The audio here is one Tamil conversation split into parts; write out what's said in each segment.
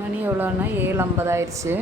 மணி எவ்வளோன்னா ஏழு ஐம்பதாயிடுச்சு.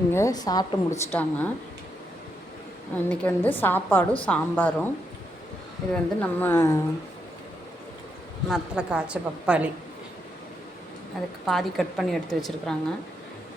இங்கே சாப்பிட்டு முடிச்சிட்டாங்க. இன்றைக்கி வந்து சாப்பாடும் சாம்பாரும். இது வந்து நம்ம மத்தில் காய்ச்ச பப்பாளி. அதுக்கு பாதி கட் பண்ணி எடுத்து வச்சுருக்குறாங்க.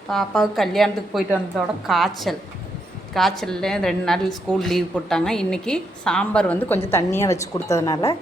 பாப்பாவுக்கு கல்யாணத்துக்கு போயிட்டு வந்ததோட காய்ச்சல். காய்ச்சல்ல ரெண்டு நாள் ஸ்கூல் லீவ் போட்டாங்க. இன்றைக்கி சாம்பார் வந்து கொஞ்சம் தண்ணியாக வச்சு கொடுத்ததுனால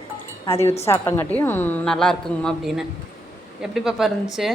அதை ஊற்றி சாப்பிட்டங்காட்டியும் நல்லா இருக்குங்கம்மா அப்படின்னு. எப்படி பாப்பா இருந்துச்சு?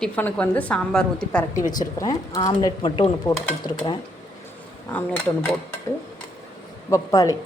டிஃபனுக்கு வந்து சாம்பார் ஊற்றி பரட்டி வச்சுருக்குறேன். ஆம்லெட் மட்டும் ஒன்று போட்டு கொடுத்துருக்குறேன். ஆம்லெட் ஒன்று போட்டு பப்பாளி.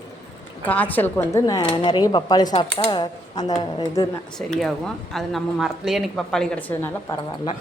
காய்ச்சலுக்கு வந்து நெ- நிறைய பப்பாளி சாப்பிட்டா அந்த இது சரியாகும். அது நம்ம மரத்துலேயே இன்றைக்கி பப்பாளி கிடச்சதுனால பரவாயில்ல.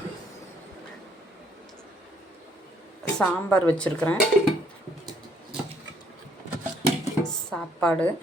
சாம்பார் வச்சுருக்குறேன். சாப்பாடு.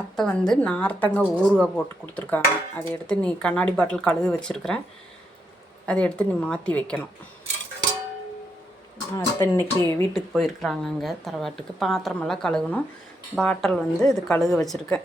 அத்தை வந்து நார்த்தங்காய் ஊறுகாய் போட்டு கொடுத்துருக்காங்க. அதை எடுத்து நீ கண்ணாடி பாட்டில் கழுவி வச்சுருக்கிறேன். அதை எடுத்து நீ மாற்றி வைக்கணும். அத்தை இன்னைக்கு வீட்டுக்கு போயிருக்கிறாங்க அங்கே தரவாட்டுக்கு. பாத்திரமெல்லாம் கழுகணும் பாட்டில் வந்து இது கழுக வச்சுருக்கேன்.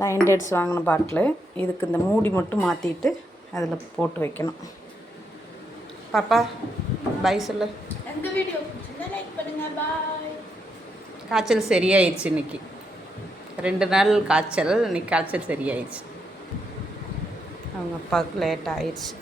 லைன் டேட்ஸ் வாங்கின பாட்டில். இதுக்கு இந்த மூடி மட்டும் மாற்றிட்டு அதில் போட்டு வைக்கணும். பாப்பா பை சொல்லு. பாய் காய்ச்சல் சரியாயிடுச்சு இன்னைக்கு. ரெண்டு நாள் காய்ச்சல் இன்னைக்கு காய்ச்சல் சரியாயிடுச்சு. அவங்க அப்பாவுக்கு லேட் ஆயிடுச்சு.